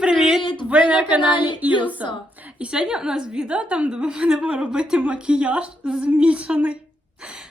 привіт! Ви на каналі Ілсо. І сьогодні у нас відео там, де ми будемо робити макіяж змішаний.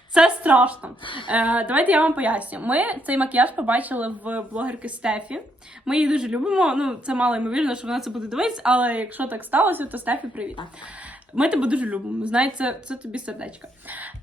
Це страшно. Е, давайте я вам поясню. Ми цей макіяж побачили в блогерки Стефі. Ми її дуже любимо. Ну, це мало ймовірно, що вона це буде дивитися, але якщо так сталося, то Стефі привіт. Ми тебе дуже любимо. Знай, це, це тобі сердечко.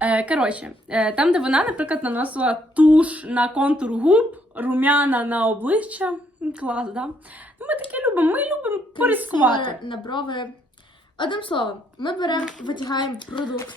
Е, коротше, е, там, де вона, наприклад, наносила туш на контур губ, рум'яна на обличчя. Клас, да? Ну, ми таке любимо. Ми любимо порискувати. На брови. Одним словом, ми беремо, витягаємо продукт.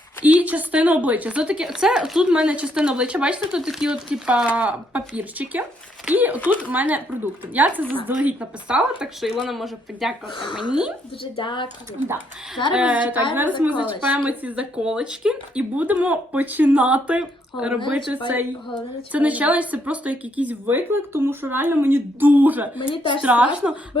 І частину обличчя. Це, таке, це тут в мене частина обличчя. Бачите, тут такі от типа папірчики. І тут в мене продукти. Я це заздалегідь написала, так що Ілона може подякувати мені. Дуже дякую. Да. Зараз ми Е, так, зараз ми зачіпаємо ці заколочки і будемо починати Головне, робити зачіпай- цей. головне, Це зачіпай. не челендж, це просто як якийсь виклик, тому що реально мені дуже Мені теж страшно. Бо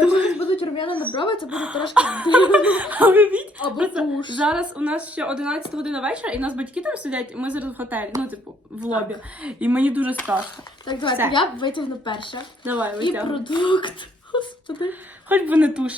якщо у будуть рум'яна на брови, це буде трошки дивно. А уявіть, Або Просто туш. Зараз у нас ще 11 година вечора, і у нас батьки там сидять. Ми зараз в готелі, ну типу в лобі. І мені дуже страшно. Так, давайте, Все. я витягну перше. Давай, І витягуй. продукт. Господи. Хоч би не туш.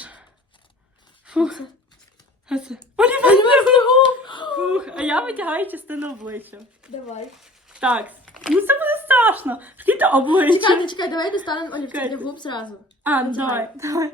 Фух. Це. Олівець Фух. А я витягаю частину обличчя. Давай. Так. Ну це буде страшно. Скільки обличчя. Чекайте, чекайте, давай достанемо олівці для губ зразу. А, давай, давай.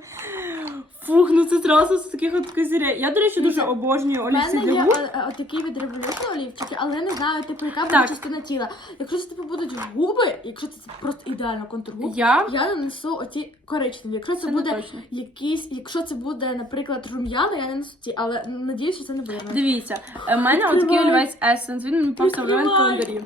Фух, ну це зразу з таких от козірей. Я, до речі, дуже обожнюю У олівці мене для є губ. е, е, отакі від революції олівчики, але я не знаю, типу, яка буде Так. частина тіла. Якщо це типу будуть губи, якщо це просто ідеально контур губ, Я я нанесу оті коричневі. Якщо це, Це не буде точно. якісь, якщо це буде, наприклад, рум'яна, я нанесу ті, але надіюсь, що це не буде. Дивіться, е, в мене от такий Відкривай. олівець Essence, він мені просто в Відкривай. календарі.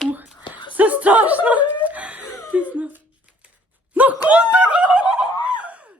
Фух, це страшно. Тісно. На контур!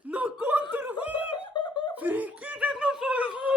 На контур! Прикинь, як нам повезло!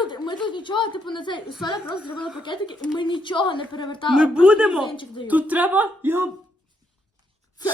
Люди, ми тут нічого, типу, на цей Соля просто зробила пакетики, і ми нічого не перевертали. Ми просто будемо. Тут треба. Я.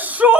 Що?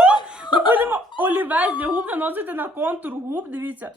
Ми будемо олівець для губ наносити на контур губ. Дивіться.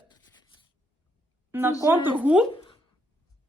На Це контур жесть. губ.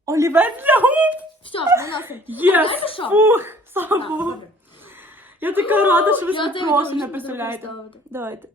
Олівець для губ. Все, наносимо. Знаєте що? Фух! Слава Так, Богу. добре. Я така рада, що ви Я собі тебе просто не представляєте. Давайте.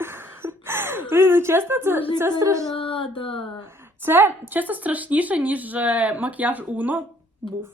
Блін, ну чесно, це, це, страш... рада. це чесно страшніше, ніж е, макіяж Уно був.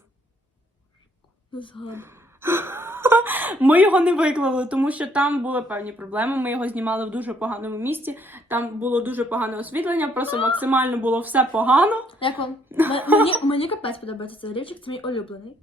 Не згадую. Ми його не виклали, тому що там були певні проблеми. Ми його знімали в дуже поганому місці. Там було дуже погане освітлення, просто максимально було все погано. Як вам? М- Мені, мені капець подобається цей олівчик, це мій улюблений.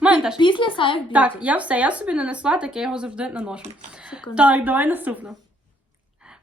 Теж. Після Саяк Б'юті. Так, я все, я собі нанесла, так я його завжди наношу. Шикарно. Так, давай наступно.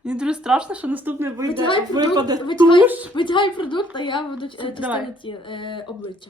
Мені дуже страшно, що наступне вийде Витягай випаде продукт, витягай, туш. витягай продукт, а я буду е, Давай. е, обличчя.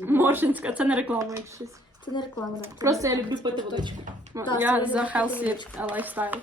Моршинська, це не реклама, якщо щось. Це не реклама, так. Просто я люблю пити водичку. Так, я це за healthy lifestyle.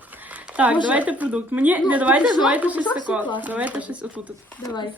Так, Може- давайте продукт. Мені Ну, не давайте, покажи, давайте покажи, щось все такого. класно. Давайте щось отут. Давай.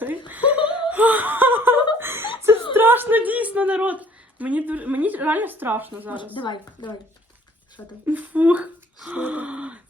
Це страшно дійсно, народ. Мені дуже мені реально страшно зараз. Давай, давай. Що там? Фух.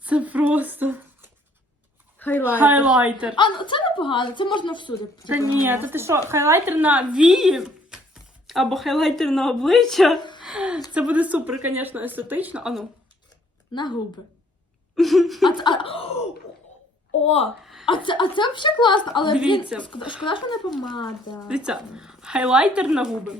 Це просто Хайлайтер. хайлайтер. А, ну це непогано, це можна всюди. Та типу, ні, нанести. та ти що, хайлайтер на вії або хайлайтер на обличчя. Це буде супер, звісно, естетично. А ну. На губи. А це, а... О! А це, а це взагалі класно, але Дивіться. блін, шкода, шкода, що не помада. Дивіться, хайлайтер на губи.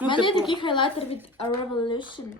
У Ну, мене є типу, такий хайлайтер від Revolution.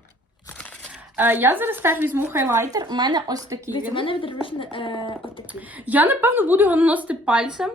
е, я зараз теж візьму хайлайтер. У мене ось такий. Дивіться, у мене від Revolution е, отакий. Я напевно буду його наносити пальцем.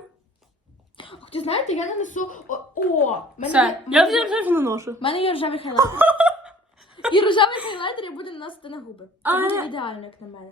Хто знаєте, я нанесу. О! о мене Все, є- я мене вже вже наношу. в мене є рожевий хайлайтер. І рожевий хайлайтер я буду наносити на губи. Це буде я- ідеально, як на мене.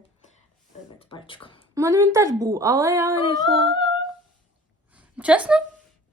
Давайте пальчиком. У мене він теж був, але я вирішила. Чесно?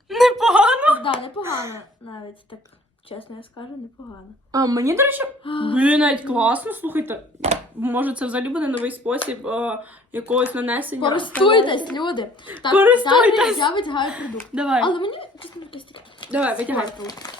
Непогано. Так, да, непогано навіть, так чесно я скажу, непогано. А мені, до речі, блін, навіть класно, слухайте. Може, це взагалі буде новий спосіб е, якогось нанесення. Користуйтесь, люди! Так, Користуйтесь! далі я витягаю продукт. Давай, Але мені чесно таке. давай, витягай.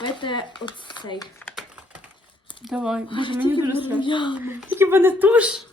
Давайте оцей. Давай, боже, мені дуже страшно. Тільки мене туш.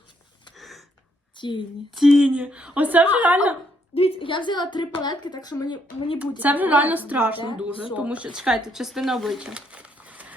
Тіні. Тіні. Оце вже реально. Дивіться, я взяла три палетки, так що мені, мені буде. Це вже реально страшно дуже. Тому що, чекайте, частина обличчя.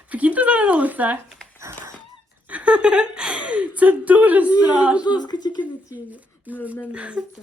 Прикиньте зараз на лице. Це дуже Ні, страшно. Будь ласка, тільки на тіні. Ну, не на це.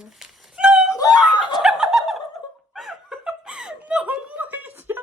На обличчя.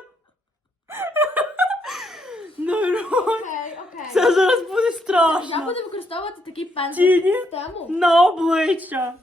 Народ. Окей, окей. Це зараз буде страшно. Я буду використовувати такий пензель Тіні систему. на обличчя.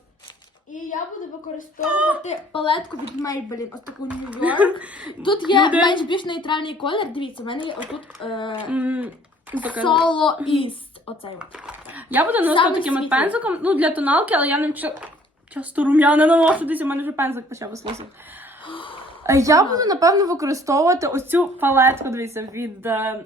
І я буду використовувати палетку від Maybelline, ось таку New York. Тут є Люди. менш більш нейтральний колір. Дивіться, в мене є отут е, покажи. Solo East. Оцей от. Я буду наносити Саме таким от світлий. пензиком, ну для тоналки, але я ним ча- часто рум'яна наношу, десь у мене вже пензик почав вислосити. Я буду, напевно, використовувати оцю палетку, дивіться, від е,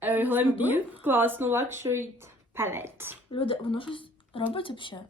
е, Glambi. Класну Luxury Palette. Люди, воно щось робить взагалі?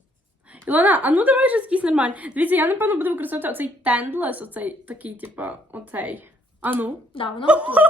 Ілона, а ну давай щось якийсь нормальний. Дивіться, я напевно буду використовувати оцей Tendless, оцей такий, типа, оцей. А ну. Да, воно готує.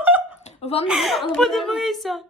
Вам не видно, але. Подивися.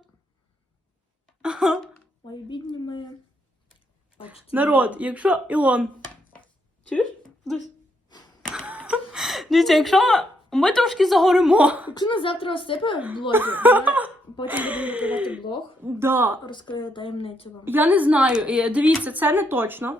Ага. Ой, бідні ми. Бачите. Народ, якщо Ілон. Чуєш? Десь. Дивіться, якщо ми трошки загоримо. Якщо нас завтра осипає в блогі, ми потім будемо викладати блог, Да. розкрию таємницю вам. Я не знаю. Дивіться, це не точно.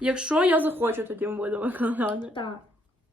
Якщо я захочу, тоді ми будемо викладати. Так.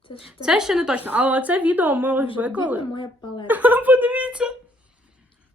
Це, ж Це ще не точно, але це відео ми ось Боже, виклали. бідна моя палетка. Подивіться.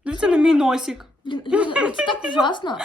Дивіться на мій носик. Блін, Люда, ну це так ужасно.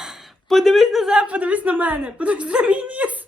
Подивись на себе, подивись на мене, подивись на мій ніс.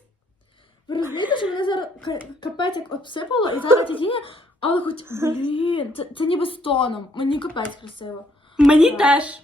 Ви розумієте, що мене зараз ка- капець як обсипало, і зараз тіні, але хоч, блін, це, це ніби з тоном. Мені капець красиво. Мені Так. теж.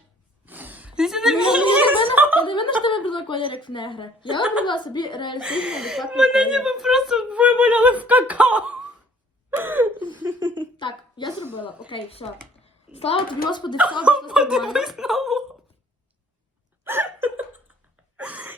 Я мій не ніс. я не винна, що ти вибрала колір як в негри. Я вибрала собі реалістичний адекватний Мене ніби просто вималяли в какао. Так, я зробила. Окей, все. Слава тобі, Господи, все обійшлося нормально. Подивись на лоб.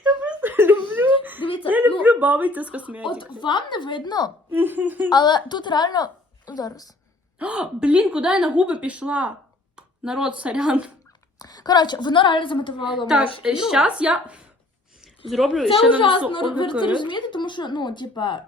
Я просто люблю. Дивіться, Я ну, люблю бавитися з косметикою. от вам не видно, але тут реально. Ну, зараз. Блін, куди я на губи пішла? Народ, сорян. Коротше, воно реально замотивувало Так, шкіру. зараз я зроблю Це ще нанесу ужасно, ви це одну розумієте, тому що, ну, типа,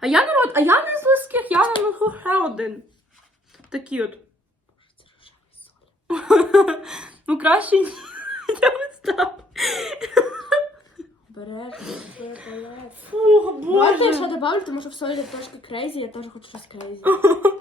А я народ, а я не з близьких, я нанесу ще один. Такі от. ну краще ні. Я вистав. береш, береш, береш. Фу, Давайте я ще боже. добавлю, тому що в солі трошки крейзі, я теж хочу щось крейзі.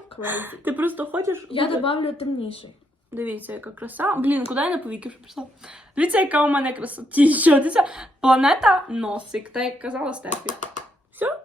Крейзі. Ти просто хочеш. Я бути- добавлю темніший. Дивіться, яка краса. Блін, куди я на повіки вже пішла? Дивіться, яка у мене краса. Ті, що дивіться. Планета носик, так як казала Стефі. Все?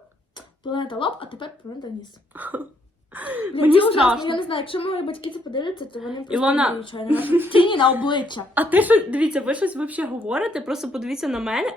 Планета лоб, а тепер планета ніс. Мені страшно. Я не знаю, якщо мої батьки це подивляться, то вони просто Ілона. на тіні на обличчя. А ти що, дивіться, ви щось взагалі говорите? Просто подивіться на мене,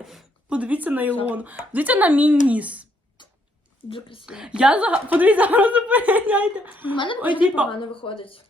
подивіться на Ілону, подивіться на мій ніс. Дуже красиво. Я за подивіться, зараз. У мене дуже погано виходить.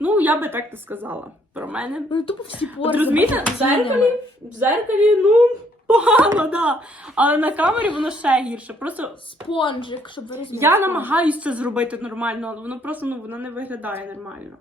Ну, я би так не сказала про мене. Ну, тупо всі. От розумієте, в зеркалі, в зеркалі, ну, погано, да. Але на камері воно ще гірше. Просто Спонжик, щоб ви розуміли. я спонжик. намагаюся це зробити нормально, але воно просто ну, воно не виглядає нормально.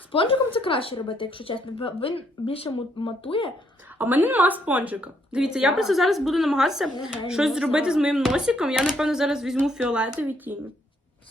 Спонжиком це краще робити, якщо чесно. Бо Він більше му- матує. А в мене нема спонжика. Дивіться, я просто зараз буду намагатися Ага, щось ну, зробити з моїм носиком. Я, напевно, зараз візьму фіолетові тіні.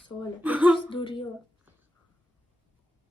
Соля. Ти ж здуріла.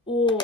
О,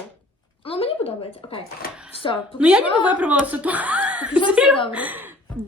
Ну, мені подобається. Окей. Все. ну я ніби виправила ситуацію. Все добре.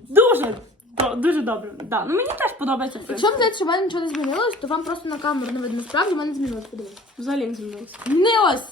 Дуже, до- дуже добре. Да. Ну мені теж подобається. в Якщо принципі. здається, що в мене нічого не змінилось, то вам просто на камеру не видно. Справді в мене змінилось, подивись. Взагалі не змінилося. Змінилось!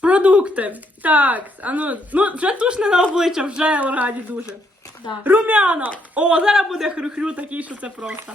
Продукти. Так, а ну, ну вже туш не на обличчя, вже раді дуже. Да. Румяна! О, зараз буде хрю-хрю такий, що це просто.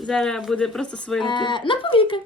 Зараз буде просто свинки. Е, на повіки.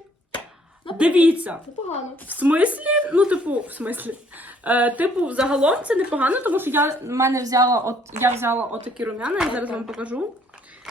Повіки. Дивіться. Непогано. В смислі, ну, типу, в смислі. Е, типу, загалом це непогано, тому що я в мене взяла от я взяла отакі рум'яна, я зараз вам покажу.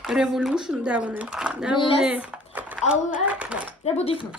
Revolution, де вони? Де Yes. вони? Але треба дихнути.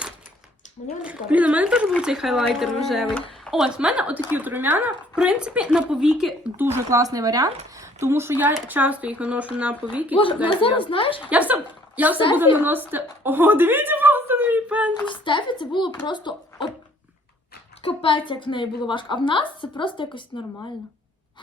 Мені Блін, у мене теж був цей хайлайтер рожевий. Ось, в мене отакі от рум'яна. В принципі, на повіки дуже класний варіант, тому що я часто їх наношу на повіки. Боже, Чекайте, мене зараз, знаєш, Я все, я все буду Стефі? наносити. Ого, дивіться просто на мій пензель. в Стефі це було просто от капець, як в неї було важко. А в нас це просто якось нормально.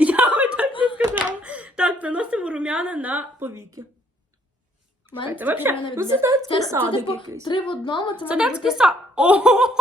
Я би так не сказала. Так, наносимо рум'яна на повіки. У мене Це таке вообще, реально ну це датський це, це, садик типу, якийсь. три в одному. Це, Це може датський сад. Ого!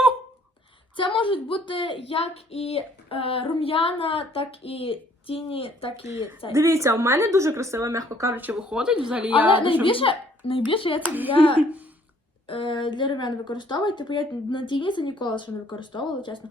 це можуть бути як і е, рум'яна, так і тіні, так і цей. Дивіться, у мене дуже красиво, м'яко кажучи, виходить. Взагалі Але я дуже- найбільше, найбільше я це для, е, для румян використовую. Типу я на тіні це ніколи ще не використовувала, чесно.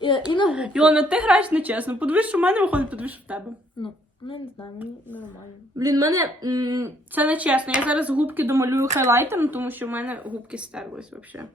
І, і на губки. Ілона, ти граєш нечесно. Подивись, що в мене виходить, подивись, що в тебе. Ну, ну, я не знаю, мені нормально. Блін, мене м, це не чесно. Я зараз губки домалюю хайлайтером, тому що в мене губки стерлись взагалі.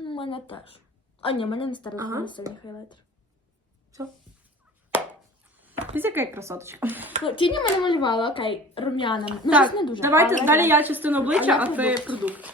У мене теж. А ні, в мене не старий, Ага. сильний хайлайтер. Ти яка красоточка. Ну, тіні мене малювала, окей, румяним. Ну, так, щось не дуже. давайте але далі я частину обличчя, А а, ти продукт. продукт.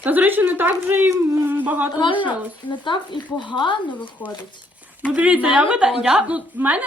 Та, до речі, не так вже й м, багато Реально, лишилось. не так і погано виходить. Ну дивіться, я мене вида. Я, ну, в мене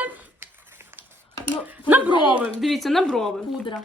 Ну, на брови. Дивіться, на брови. Пудра.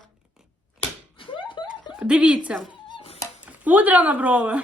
Дивіться. Пудра на брови.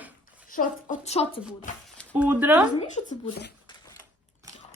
Що, це- от що це буде? Ти Пудра розумієш, що це буде?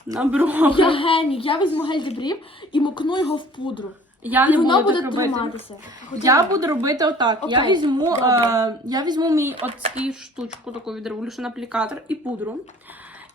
На брови. Я геній, я візьму гель для брів і макну його в пудру. Я і не воно буду буде так робити. триматися. Я буду робити отак. Я Окей, візьму, добре. е, я візьму мій оцей штучку таку від Revolution аплікатор і пудру.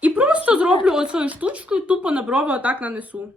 І просто зроблю оцею штучкою, тупо на брови отак нанесу.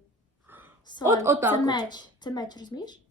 Соль. от- отак Це от. меч. Це меч, розумієш?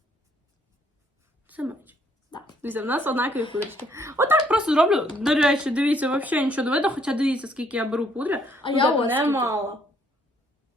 Це меч. Да. Дивіться, в нас однакові пудрочки. Отак просто зроблю. До речі, дивіться, взагалі нічого не видно, хоча дивіться, скільки я беру пудри. А Ну, я так, ось скільки. немало.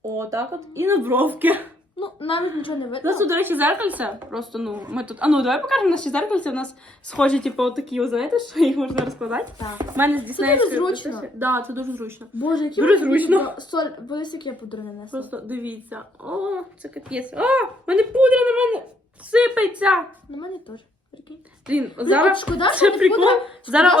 О, так от. І на бровки. Ну, навіть нічого не У нас тут, до речі, зеркальце. Просто, ну, ми тут. А ну, давай покажемо наші зеркальця. У нас схожі, типу, отакі, ви знаєте, що їх можна розкладати. Так. У мене з Діснеївської дуже зручно. принцеси. Да, це дуже зручно. Боже, які Дуже вони зручно. Соль, боюсь, як я пудру не несла. Просто дивіться. О, це капець. О, в мене пудра на мене сипеться. На мене теж. Прикинь. Блін, Блін, зараз шкода, це що прикол. пудра, Зараз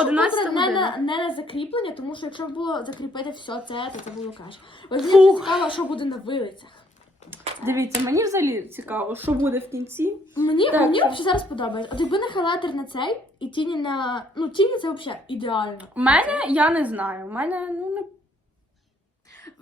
11 пудра не на, не на закріплення, тому що якщо б було закріпити все це, то це було краще. Ось мені цікаво, що буде на вилицях. Дивіться, мені взагалі цікаво, що буде в кінці. Мені, Так. мені взагалі зараз подобається. От якби не хайлайтер на цей і тіні на. Ну, тіні це взагалі ідеально. У мене я не знаю. У мене ну не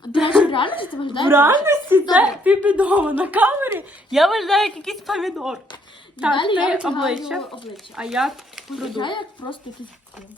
До речі, в реальності це виглядає. в реальності це Добре. півбідово на камері. Я виглядаю як якийсь помідор. Краще. Далі Так, я ти витягаю обличчя. обличчя. А я продукт. як просто якийсь крем.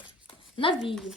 Навію.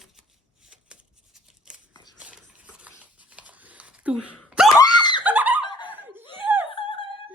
Туш.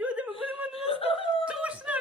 Люди, ми будемо наносити туш на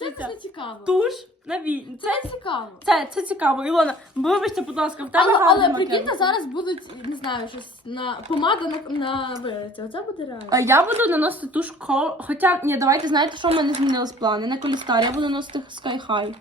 це Дивіться, цікаво. Туш на вії. Це, Це цікаво. це, це цікаво. Ілона, вибачте, будь ласка, в тебе Але, але прикиньте, зараз будуть, не знаю, щось на помада на, на вилиці. Оце буде реально. А Я буду наносити туш ко... Хоча, ні, давайте знаєте, що в мене змінились плани. Не колістар, я буду наносити Sky High.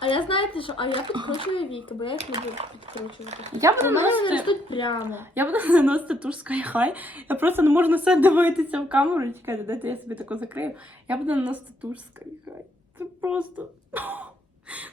А я знаєте що? А я підкручую віки, бо я їх буду підкручувати. Я У буду мене вони наносити, ростуть прямо. я буду наносити туш Sky High. Я просто не можу на це дивитися в камеру. Чекайте, дайте я собі тако закрию. Я буду наносити туш Sky High. Це просто.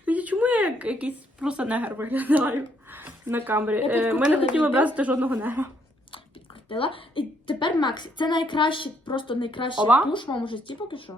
Ну чому я як якийсь просто негр виглядаю на камері? Е, Ми не хотіли образити жодного негра. Підкрутила. І тепер Максі. Це найкращий, просто найкращий Оба? туш в моєму житті поки що.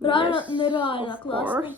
Реально, Yes, нереально, класно.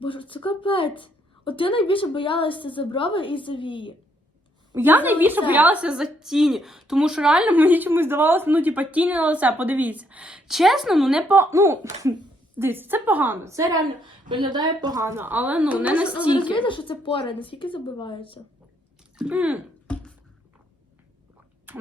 Боже, це капець. От я найбільше боялася за брови і за вії. Я За найбільше лице. боялася за тіні, тому що реально мені чомусь здавалося, ну, типа, тіні на лице, подивіться. Чесно, ну не по. Ну, дивіться, це погано. Це реально виглядає погано, але ну не Тому Ви настільки. розумієте, що це пори, наскільки забиваються? М.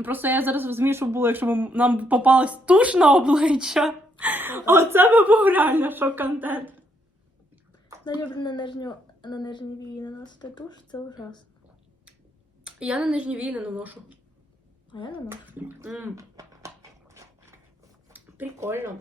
Просто я зараз розумію, що було, якщо б нам попалась туш на обличчя. Оце би був реально шок-контент. Я люблю на нижню, на нижній вії наносити туш, це ужасно. Я на нижній вії не наношу. А я наношу. М. Прикольно.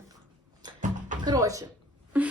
Коротше,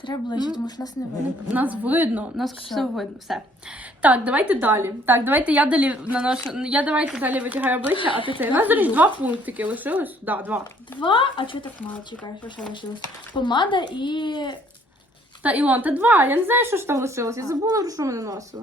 Треба ближче, тому що нас не видно. Нас видно, нас Все. все видно. Все. Так, давайте далі. Так, давайте я далі наношу. Я давайте далі витягаю обличчя, а ти це. У нас зараз два пунктики лишилось. Да, два. Два, а чого так мало? Чекай, що ще лишилось? Помада і Та Ілон, та два. Я не знаю, що ж там лишилось. Я забула, що ми наносили.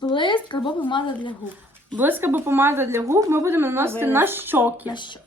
блиск або помада для губ. Близька або помада для губ ми будемо наносити на щоки. На що?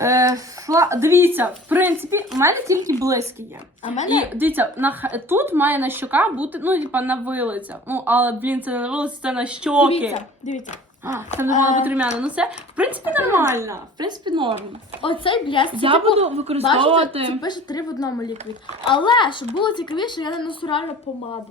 Е, фла... Дивіться, в принципі, у мене тільки блиски є. А мене І дивіться, на х- тут має на щока бути, ну, типа на вилиця. Ну, але, блін, це не на вилиці, це на щоки. дивіться, дивіться. А, Це не мало Е. бути румяна. Ну це, в принципі, нормально. В принципі, норм. Оцей блеск. це, Я типу, буду Бачите, використовувати. це пише три в одному ліквід. Але щоб було цікавіше, я наношу реально помаду.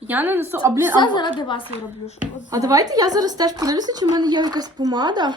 Я не нанесу. А блін, Все а, заради вас я роблю. От а давайте я зараз теж подивлюся, чи в мене є якась помада.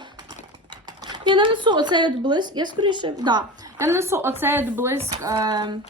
Я нанесу оцей от блиск. Я скоріше. Да. Я нанесу оцей от блиск. Е...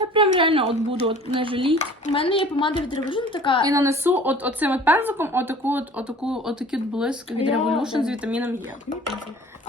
Я прям реально от буду от не жаліть. У мене є помада від Revolution така. І нанесу от оцим от пензиком отаку от, отаку, отакий от блиск від Я- Revolution з вітаміном Е.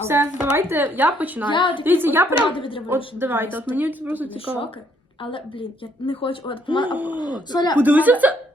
Все, давайте я починаю. Я такі Дивіться, от я прям. від Revolution От давайте, от мені просто Не цікаво. шоки. Але, блін, я не хочу. От помада. Соля, Подивіться помада- це.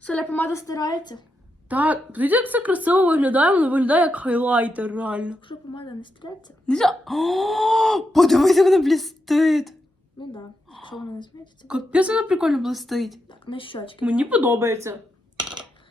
Соля, помада стирається. Так, подивіться, як це красиво виглядає, воно виглядає як хайлайтер, реально. Якщо помада не стирається, Дивіться. О, як вона блістить. ну да. Якщо вона не зміється. Капець вона прикольно блистить. Так, на щочки. Мені подобається.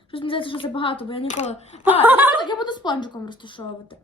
Щось мені здається, що це багато, бо я ніколи. А, я, буду- я буду спонжиком розташовувати.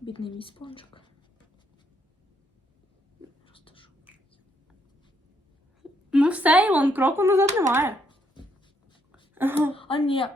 Бідний мій спонжик. Ну все, Ілон, кроку назад немає. А ні.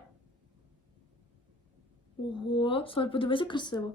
Ого, Соль, подивись, як красиво.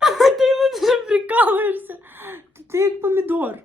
Ти Ілон дуже прикалуєшся. Ти, як помідор.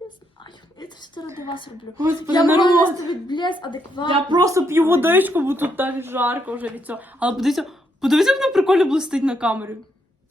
Я знаю, це все ради вас роблю. Господи, Я народ. ставити блеск адекватно. Я просто п'ю водичку, бо тут так жарко вже від цього. Але подивіться, подивіться, як вона прикольно блистить на камері.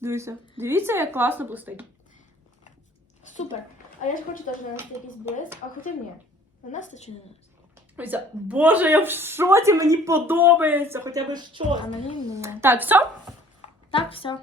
Дивіться. Дивіться, як класно блистить. Супер. А я ж хочу теж нанести якийсь блеск, а хоча ні. Нанести чи не нанести? Дивіться, Боже, я в шоці, мені подобається, хоча б щось. А мені ні. Так, все? Так, все.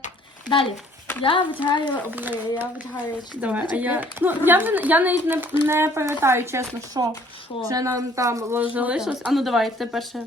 Далі. Я витягаю обле, я витягаю Давай, а я. Ну, я вже я навіть не, не пам'ятаю, чесно, що. Що? Що нам там залишилось. А ну давай, ти перше.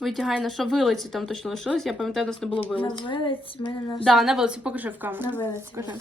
Витягай на що вилиці там точно лишилось. Я пам'ятаю, у нас не було На вилиць. вилиць мене на Да, на вилиці, покажи в камеру. на вилиць. Покажи.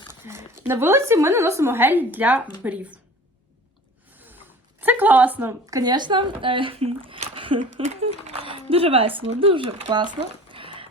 На вилиці ми наносимо гель для брів. Це класно, звісно. Е, Дуже весело, дуже класно.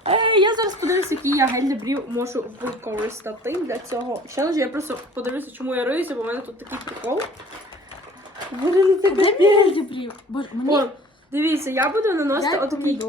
Е, Я зараз подивлюся, який я гель для брів можу використати для цього. Ще я просто подивлюся, чому я риюся, бо в мене тут такий прикол. Дібрів? Боже, мені дивіться, я буду наносити отакий.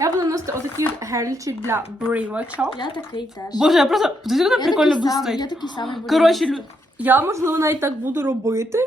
Я буду наносити отакий от гельчик для брівачок. Я такий теж. Боже, я просто подивіться, вона прикольно блистить. я такий самий буду Коротше, я можливо навіть так буду робити.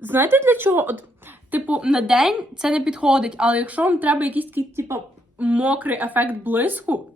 Знаєте для чого? От, типу, на день це не підходить, але якщо вам треба якийсь такий, типу, мокрий ефект блиску,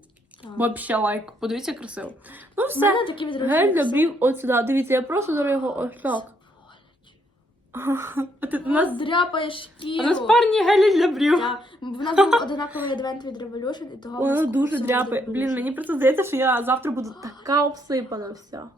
вообще лайк. Подивіться красиво. Ну все. мене такі. Гель для брів от сюди. Дивіться, я просто зараз його ось так. А ти- У нас дряпає у нас парні гелі для брів. Так. В нас був одинаковий адвент від Revolution, і того Воно дуже дряпає. Блін, мені просто здається, що я завтра буду така обсипана вся.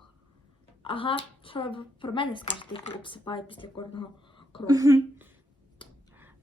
Ага, що ви про мене скажете, який обсипає після кожного кроку.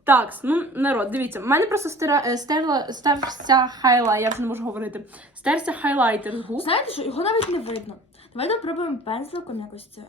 Так, ну народ, дивіться, в мене просто стира, е, стерла, стався хайлайт, я вже не можу говорити. Стерся хайлайтер з губ. Знаєте що, його навіть не видно. Давайте спробуємо пензликом якось це.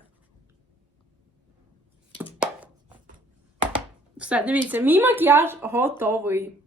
Все, дивіться, мій макіяж готовий.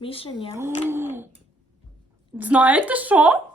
Міша, ні. Знаєте що?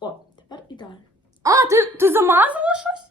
О, тепер ідеально. А, ти, ти замазала щось?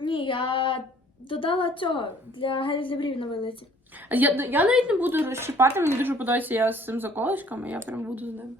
Ні, я додала цього для гелі для брів на вилиці. Я, я навіть не буду розчіпати, мені дуже подобається я з цим заколочками, я прям буду з ними.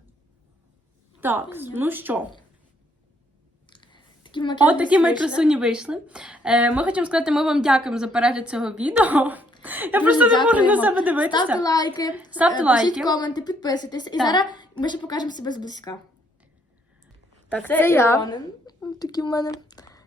Так, ну що? Такі макіяжі От такі ми красуні вийшли. Е, ми хочемо сказати, ми вам дякуємо за перегляд цього відео. Я Дуже просто не можу на дякуємо. себе дивитися. Ставте лайки, Ставте е, лайки. пишіть коменти, підписуйтесь. І Так. зараз ми ще покажемо себе зблизька. Так, це я. Ілонин. Такі в мене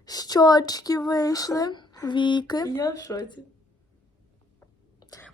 щочки вийшли, віки. Я в шоці.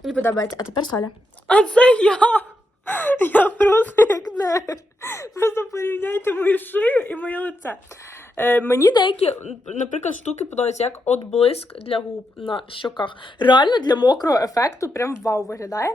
Мені подобається. А тепер Соля. А це я! Я просто як не. Просто порівняйте мою шию і моє лице. Е, мені деякі, наприклад, штуки подобаються, як от блиск для губ на щоках. Реально для мокрого ефекту прям вау виглядає.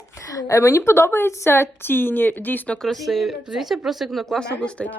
Е, мені подобаються тіні, дійсно красиві. Тіні, це- Дивіться, просто як воно класно блистить.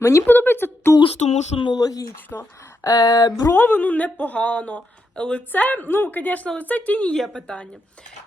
Мені подобається туш, тому що ну логічно. Е, брови ну непогано. Лице, ну, звісно, лице тіні є питання.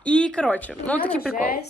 І коротше, ну такий прикол.